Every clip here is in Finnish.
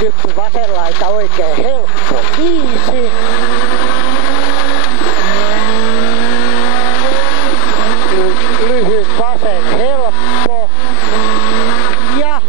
Hyppy vasen laita oikein helppo. Viisi. lyhyt vasen helppo. Ja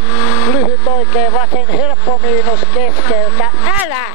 lyhyt oikein vasen helppo miinus keskeltä. Älä!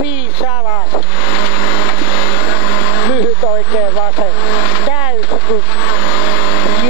Viisi alas. Oikein vasen. Täys.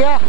Ja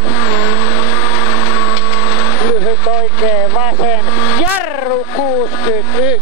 lyhyt oikein vasen, jarru 61,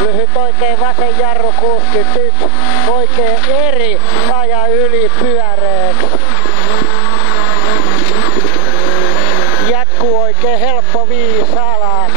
lyhyt oikein vasen, jarru 61, oikein eri, aja yli pyöreäksi. Jatkuu oikein helppo viisi alas.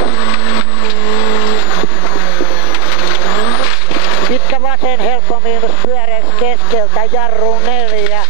Pitkä vasen helppo miinus pyöreäksi keskeltä, jarru neljä,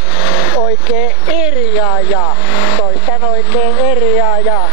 oikein eri aja. Toistan oikein eri aja.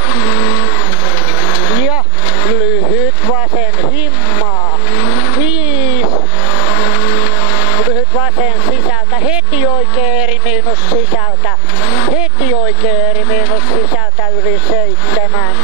Ja lyhyt vasen himmaa. Viisi. Vasen sisältä, heti oikein eri miinus sisältä. Heti oikein eri miinus sisältä yli seitsemän.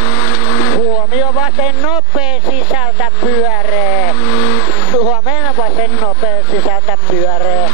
Huomio vasen nopea sisältä pyöreä. Huomenna vasen nopea sisältä pyöreä.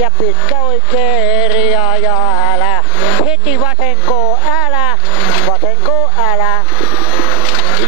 Ja pitkä oikein eri ja älä. Heti vasen ko älä. Vasen ko älä.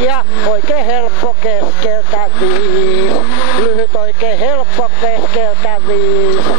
Ja oikein helppo keskeltä viisi. Lyhyt oikein helppo keskeltä viisi.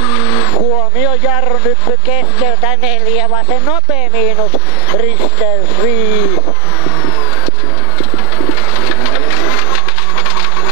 Huomio jarru nyppy keskeltä neljä. Vasen nopea miinus risteys viisi.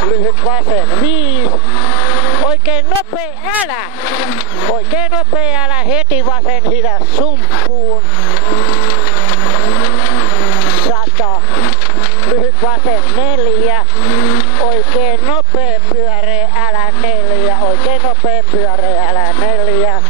Lyhyt vasen viisi. Oikein nopea älä. Oikein nopea älä heti vasen hidas sumppuun. Sata. Lyhyt vasen neljä. Oikein nopea pyöreä älä neljä. Oikein nopea pyöreä älä neljä.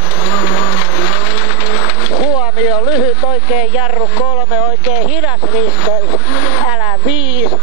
Huomio, lyhyt oikein jarru kolme, oikein hidas risteys, älä viisi.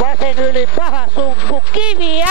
Vasen yli paha sumppu, kiviä!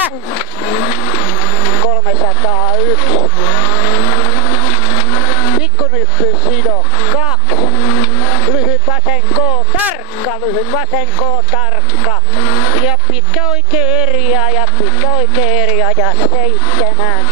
301. Pikkunyppy sido, kaksi. Lyhyt vasen K, tarkka, lyhyt vasen K, tarkka. Ja pitkä oikein eri ja pitkä oikein eri ja seitsemän.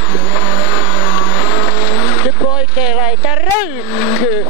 Nyt oikein laita röykky.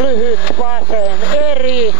Lyhyt vasen eri.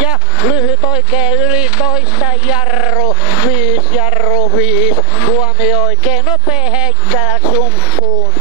Ja lyhyt oikein yli toista jarru. Viis jarru viis. Huomio oikein nopea heittää sumppuun.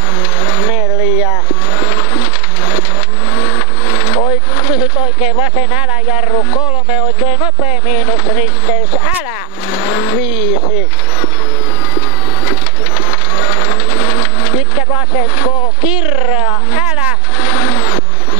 Neljä. Oi, lyhyt oikein vasen älä jarru kolme. Oikein nopea miinus risteys älä. Viisi. Pitkä vasen K, kirraa, älä.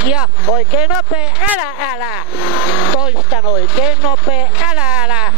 Ja oikein nopea, älä, älä. Toistan oikein nopea, älä, älä.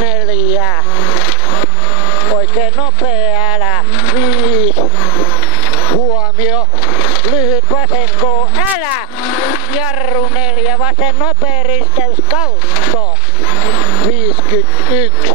Neljä. Oikein nopea, älä. Viisi. Huomio. Lyhyt vasen K, älä. Jarru neljä, vasen nopea risteys kautta. 51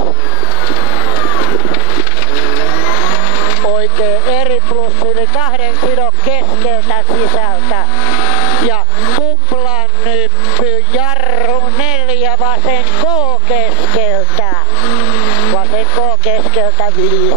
oikein eri plus yli kahden sidon keskeltä sisältä. Ja kuplan nyppy, jarru neljä, vasen K keskeltä. Vasen K keskeltä viisi.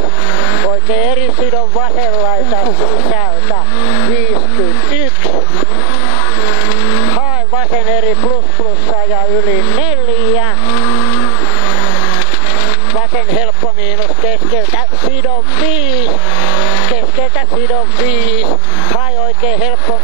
Oikein eri sidon vasen laita sisältä. 51. Hae vasen eri plus plussa ja yli neljä vasen helppo miinus keskeltä sidon viis. Keskeltä sidon viis. Hai oikein helppo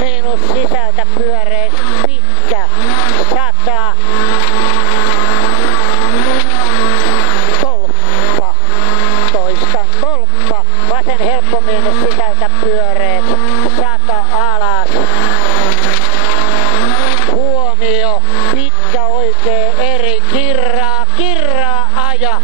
miinus sisältä pyöreä pitkä. Sata. Tolppa. Toistan tolppa. Vasen helppo miinus sisältä pyöreät. Sata alas huomio, pitkä oikein eri, kirraa, kirraa, aja,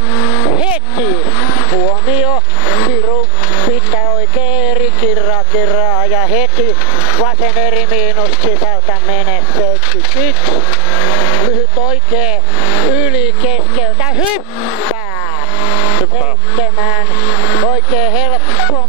heti, oikein eri, kirraa, kirraa, ja heti, vasen eri miinus sisältä mene 71, lyhyt oikein, yli keskeltä, hyppää, Hyppää. seitsemän, oikein helppo,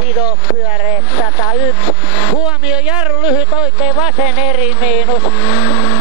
sido pyöreät 101. Huomio Jarru lyhyt oikein vasen eri miinus.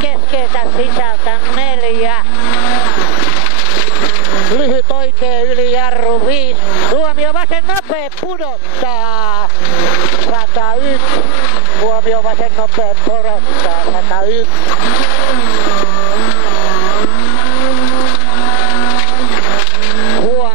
Keskeltä sisältä neljä. Lyhyt oikein yli jarru 5. Huomio vasen nopea pudottaa. 101. Huomio vasen nopea pudottaa. 101.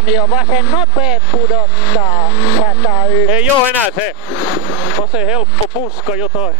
Huomio vasen nopea pudottaa. 101. Ei oo enää se. Vasen helppo puska jotain.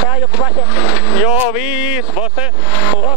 Tää on joku vasen. Joo, viis, vasen.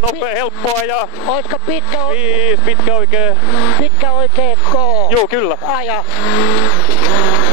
Nopea helppoa ja Oisko pitkä, o- viis, pitkä oikein. pitkä oikein K? Joo, kyllä. Aja.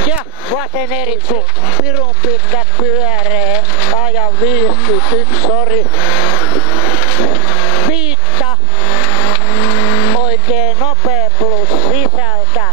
Ja vasen eri pirun pitkä pyöree. Aja 51, sori. Viitta. Nopea plus sisältä.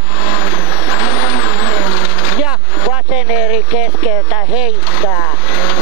Ja vasen eri keskeltä heittää.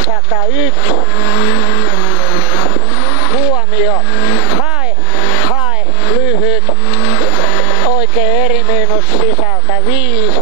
101. Huomio. Hae, hae, lyhyt. Oikein eri miinus sisältä 5.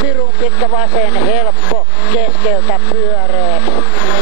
Pirun pitkä vasen helppo keskeltä pyöreä.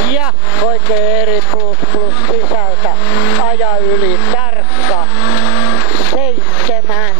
Ja oikein eri plus plus sisältä. Aja yli tarkka. Seitsemän.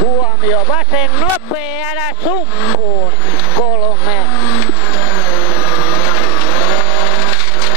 Huomio vasen nopea, älä sumpuun. Kolme.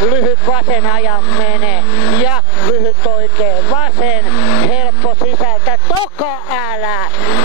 Lyhyt vasen ajan mene ja lyhyt oikein vasen. Helppo sisältä. Toka älä.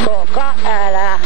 Toka älä.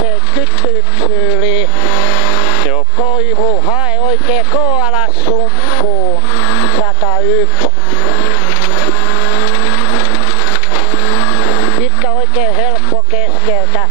71 yli. Joo. Koivu, hae oikein K alas sumppuun. 101. Pitkä oikein helppo keskeltä.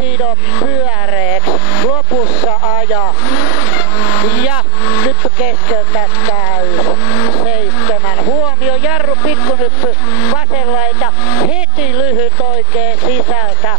Sido pyöreeksi. Lopussa aja. Ja nyppy keskeltä täys. Seitsemän. Huomio, jarru, pikkunyppy, vasen laita. Heti lyhyt oikein sisältä.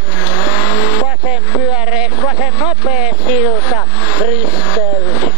Vasen pyöreeksi, vasen nopea silta. Risteys.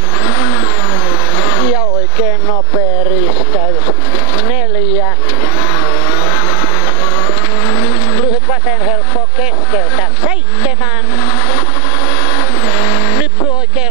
Ja oikein nopea risteys. Neljä. Vasen helppo keskeltä. Seitsemän.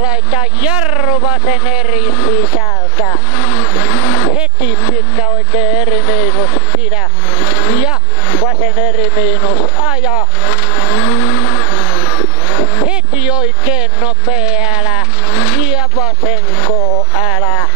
Laittaa jarru vasen eri sisältä. Heti pitkä oikein eri miinus pidä. Ja vasen eri miinus aja. Heti oikein nopea älä. Ja vasen K älä.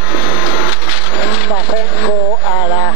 Vasen K älä.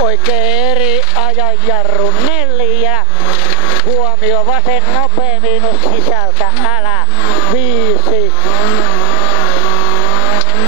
Oikein eri ajan jarru neljä. Huomio vasen nopea miinus sisältä älä. Viisi.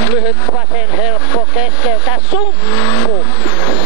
Lyhyt vasen helppo keskeltä sumppu.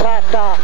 Sata.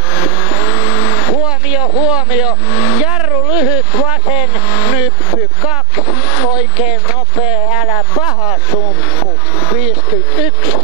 Huomio, huomio. Jarru lyhyt vasen nyppy kaksi. Oikein nopea älä paha sumppu. 51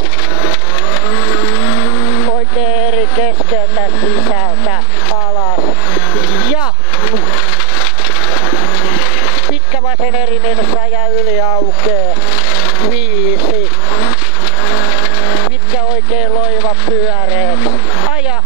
oikein eri keskeltä sisältä alas. Ja pitkä vasen eri miinus aja yli aukee. Viisi. Pitkä oikein loiva pyöreeksi. Aja.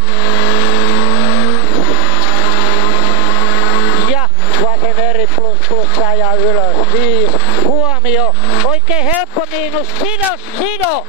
Ja vasen eri plus plus aja ylös. Viisi. Huomio. Oikein helppo miinus. Sido, sido.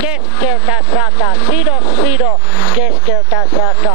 Keskeltä sata. Sido, sido. Keskeltä sata.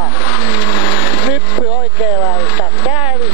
Nyppy oikeanlaita. Täys.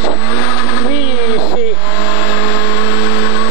Viisi.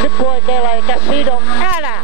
Nyppy oikeanlaita. Sido. Älä.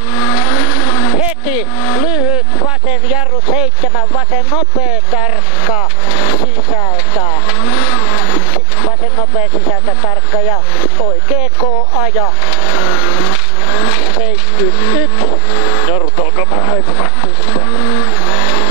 Heti. Lyhyt. Vasen jarru seitsemän. Vasen nopea tarkka. Sisältä. Vasen nopea sisältä tarkka ja oikee K aja. 71. Jarrut alkaa vähän häipymään.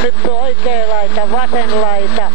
Nyt oikea laita, vasen laita.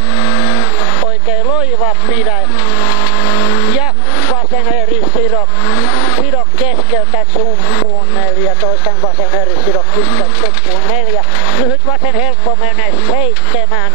Oikein loiva pidä. Ja vasen eri sido. Sido keskeltä sumpuun neljä. Toistan sido keskeltä sumpuun neljä. Lyhyt vasen helppo menee seitsemän.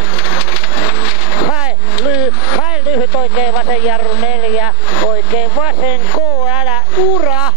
Hae, ly, hae lyhyt oikein vasen jarru neljä. Oikein vasen K, älä ura.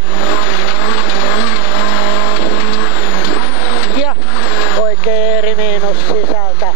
Ja oikein eri miinus sisältä.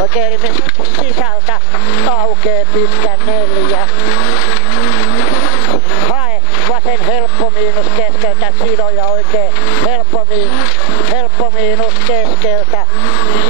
Oikein oikein eri miinus sisältä aukee pitkä neljä. Hae vasen helppo miinus keskeltä, sido ja oikein helppo, miin, helppo miinus keskeltä.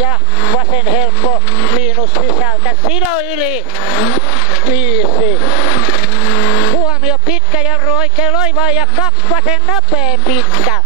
Ja vasen helppo miinus sisältä, sido yli. Viisi. Huomio pitkä jarru oikein loiva ja kaksi vasen nopea pitkä.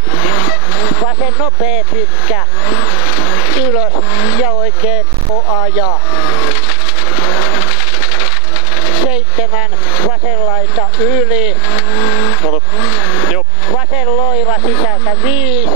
Vasen nopea pitkä. Ylös ja oikein ajaa seitsemän, vasen laita yli. Loiva sisältä viisi.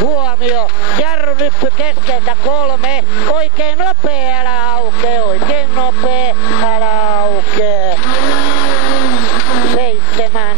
Huomio, jarrunyppy keskeltä kolme. Oikein nopea, älä aukee. Oikein nopea, älä aukee. Seitsemän.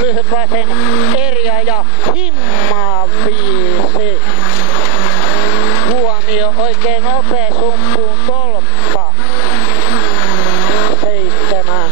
Lyhyt vasen eriä ja himmaa viisi. Huomio, oikein nopea sumppuun tolppa. Seitsemän.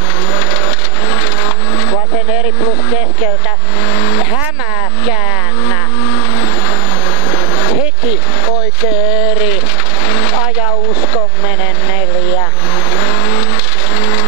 Vasen eri plus keskeltä. Hämää käännä. Heti oikein eri. Aja uskon menen neljä.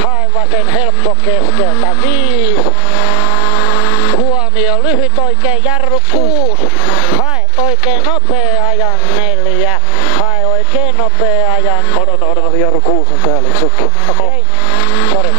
Hae vasen helppo keskeltä. Viisi. Huomio, lyhyt oikein jarru kuusi. Hae oikein nopea ajan neljä. Hae oikein nopea ajan neljä. Odota, odota, Jarru Kuus on täällä, eikö? Okei, okay. sori.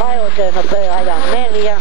Hae oikein nopea ajan neljä.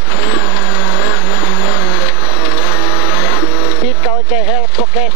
Pitkä oikein helppo kes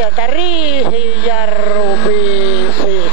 keskeltä. Riihi jarru viisi.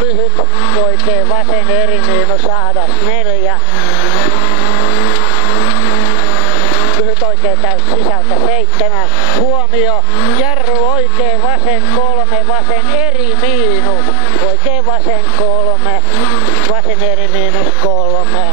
Lyhyt oikein vasen eri miinus saadas neljä. Lyhyt oikein täys sisältä seitsemän. Huomio, jarru oikein vasen kolme, vasen eri miinus. Oikein vasen kolme, vasen eri miinus kolme.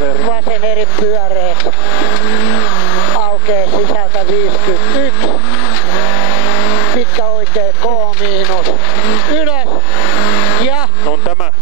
Eri. Vasen eri pyöreät. Aukee sisältä 51. Pitkä oikein K miinus. Ylös. Ja On tämä.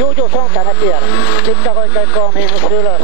Juu, juu, se on tämä tiedä. Pitkä oikein K miinus ylös.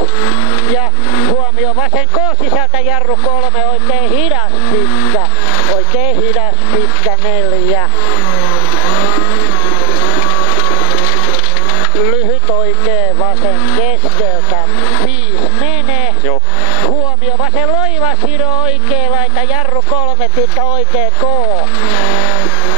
Ja huomio vasen K sisältä jarru kolme, oikein hidas pitkä. Oikein hidas pitkä neljä. Lyhyt oikein vasen keskeltä. Viisi menee. Joo. Huomio, vasen loiva sido oikein laita, jarru kolme, pitkä oikein K.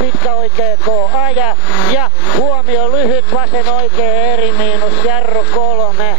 Pitkä oikein K, aja. Ja huomio, lyhyt vasen oikein eri miinus, jarru kolme.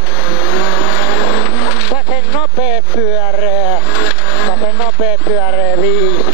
Vasen nopea pyöreä. Vasen nopea pyöreä viisi.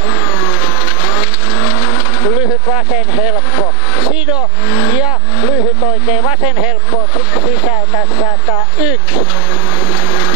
Lyhyt vasen helppo. Sido ja lyhyt oikein vasen helppo sisältä 101.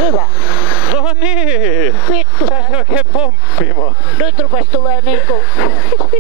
Hyvä. No niin! Vittu, Pääsi oikein pomppimaan. nyt rupes tulee niinku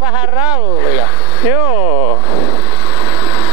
vähän rallia. Joo.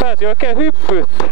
Pääsi oikein hyppyyttä.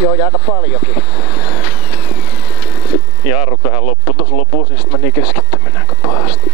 Joo, ja aika paljonkin. Jarru tähän loppu tuossa lopussa, niin sit meni keskittäminen aika pahasti.